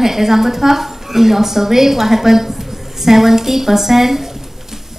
Okay, example 12. In your survey, what happened? 70%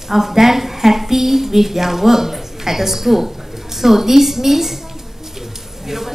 of them happy with their work at the school. So this means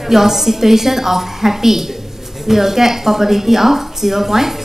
your situation of happy will get probability of 0.7.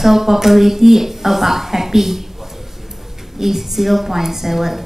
So probability about happy is 0.7.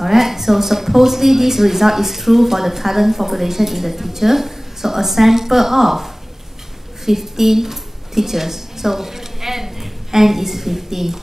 Alright, so supposedly this result is true for the current population in the teacher. So a sample of 15 teachers. So n, is 15.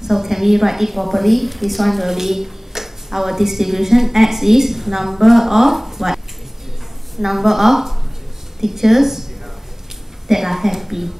So can we write it properly? This one will be our distribution. X is number of what? Number of teachers that are happy.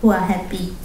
Who are happy.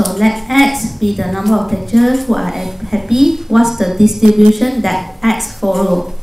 So let X be the number of teachers who are happy. What's the distribution that X follow?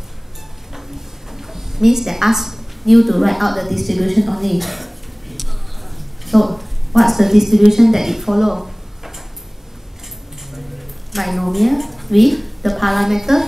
Means they ask you to write out the distribution only. So what's the distribution that it follow? Binomial with the parameter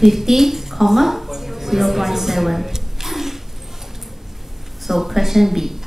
50, comma 0.7. So question B.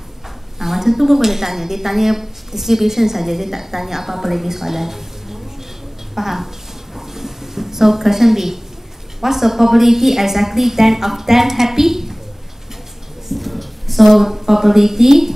Nah, macam tu pun boleh tanya. Dia tanya distribution saja, dia tak tanya apa-apa lagi soalan. Faham? So question B. What's the probability exactly 10 of 10 happy? So probability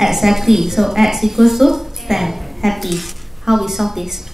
exactly. So x equals to 10 happy. How we solve this?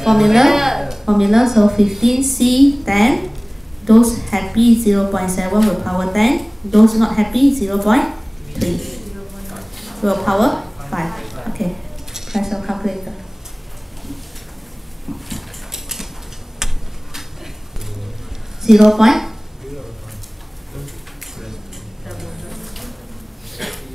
Formula. Formula. So 15c 10. Those happy 0.7 with power 10. Those not happy 0.7. 3. Will power 5. Okay. Press your calculator. Zero point.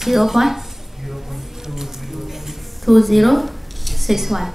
Zero point. Two zero six one.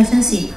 Question C.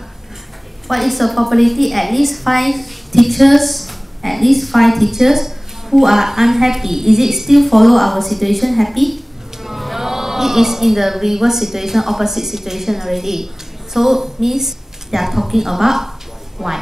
What is the probability at least five teachers, at least five teachers who are unhappy? Is it still follow our situation happy? No. It is in the reverse situation, opposite situation already. So means they are talking about Y.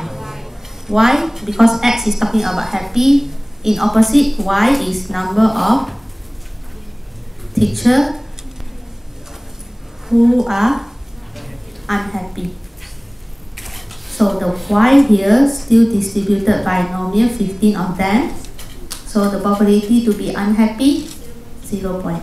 Why? Because X is talking about happy. In opposite, Y is number of teacher who are unhappy. So the y here still distributed binomial 15 of them. So the probability to be unhappy 0.3.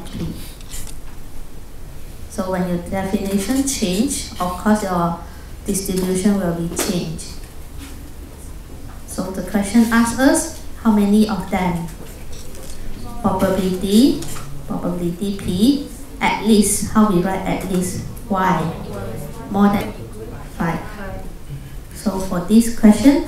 So when your definition change, of course your distribution will be changed. So the question asks us how many of them? Probability, probability P, at least, how we write at least, y more than 5. So for this question,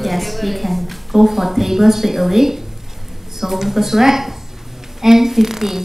yes, we can go for table straight away. So muka surat N15.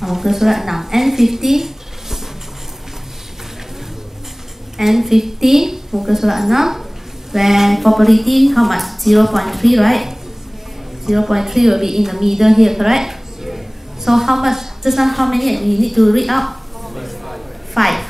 Muka surat 6. N15. N15, muka surat 6. When probability, how much? 0.3, right? 0.3 will be in the middle here, correct? So how much, just now how many we need to read out? Five.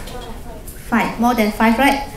Five, more than five, right?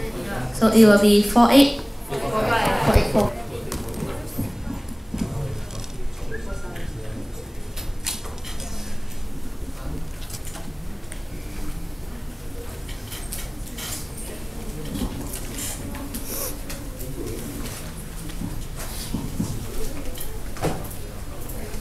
So it will be four eight. Four eight four.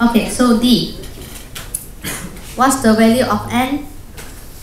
Okay, so D. What's the value of n?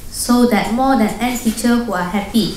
So that more than n teacher who are happy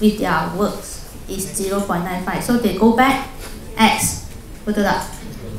with their works is 0.95. So they go back x. Betul tak?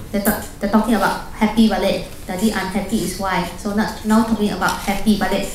They're, talk, they're talking about happy balik. Tadi unhappy is y. So not, now talking about happy balik.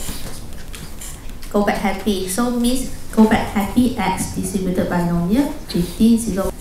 Go back happy. So means go back happy x distributed binomial 15, 0,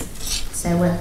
7.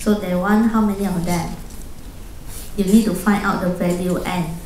So they want how many of them? You need to find out the value n.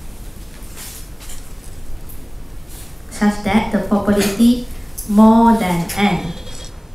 such that the probability more than n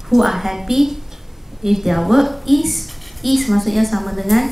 who are happy if their work is is maksudnya sama dengan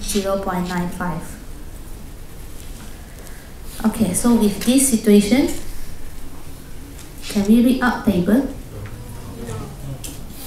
0.95 okay so with this situation can we read out table?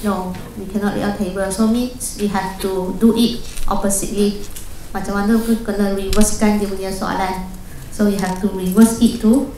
No we cannot read out table. So means we have to do it oppositely. Macam mana pun kena reversekan dia punya soalan. So we have to reverse it to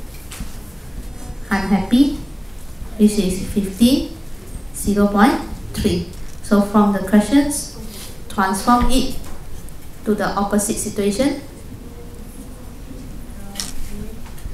unhappy which is 50 0.3 so from the questions transform it to the opposite situation.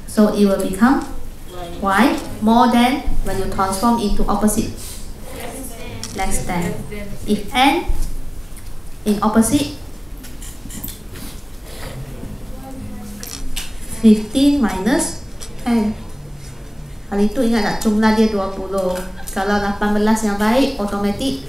So it will become y more than when you transform into opposite. Less than. If n in opposite 15 minus n Kali itu ingat tak? Jumlah dia 20 Kalau 18 yang baik Automatic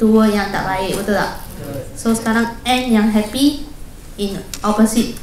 2 yang tak baik Betul tak? So sekarang N yang happy In opposite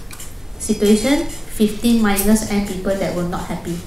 situation 15 minus N people that were not happy.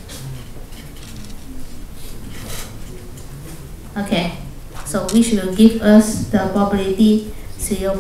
Okay. So which will give us the probability 0.95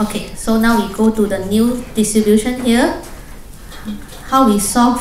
Okay, so now we go to the new distribution here how we solve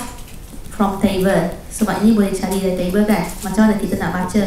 from table. Sebab ini boleh cari dari table kan? Macam mana kita nak baca?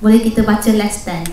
Boleh kita baca less than?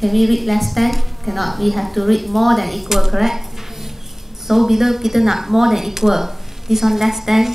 Can we read less than? Cannot. We have to read more than equal correct? So bila kita nak more than equal this one less than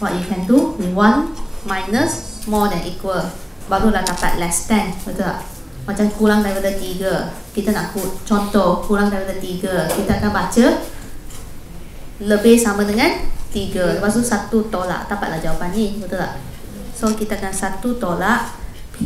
what you can do? We want minus more than equal. Barulah dapat less than betul tak? Macam kurang daripada 3 kita nak contoh kurang daripada 3 kita akan baca lebih sama dengan 3 lepas tu 1 tolak. Dapatlah jawapan ni betul tak? So kita akan 1 tolak. P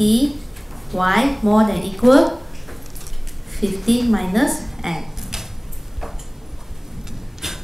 Y more than equal 15 minus N.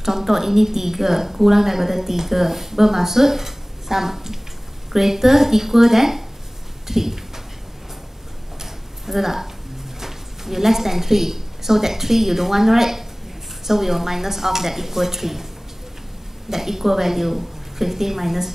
Contoh ini 3 kurang daripada 3 bermaksud sama. Greater equal than 3 betul tak? You less than 3 so that 3 you don't want right So we will minus off that equal 3. That equal value 15 minus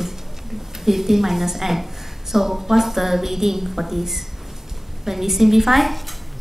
15 minus n. So what's the reading for this? When we simplify,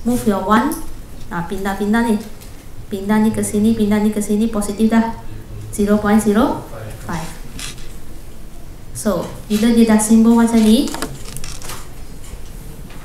move your 1. Nah, pindah-pindah ni. Pindah ni ke sini, pindah ni ke sini, positif dah. 0.05. So, bila dia dah simbol macam ni,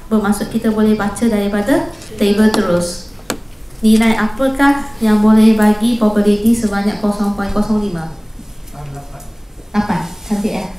bermaksud kita boleh baca daripada table terus nilai apakah yang boleh bagi probability sebanyak 0.05 8 cantik eh?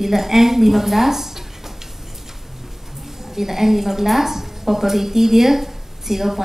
Bila n 15 bila n 15 probability dia 0.3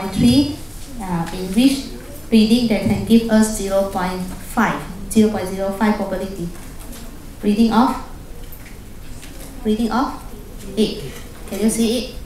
uh, in which reading that can give us 0.5 0.05 probability. Reading of? Reading of? 8 can you see it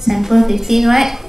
sample 15 right?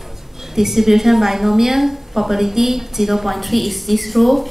Distribution binomial probability 0.3 is this row.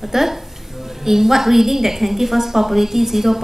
Betul? In what reading that can give us probability 0.5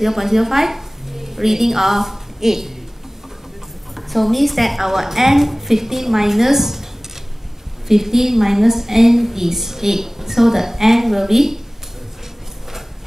0.05 reading of 8 so means that our n 15 minus 15 minus n is 8 so the n will be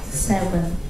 7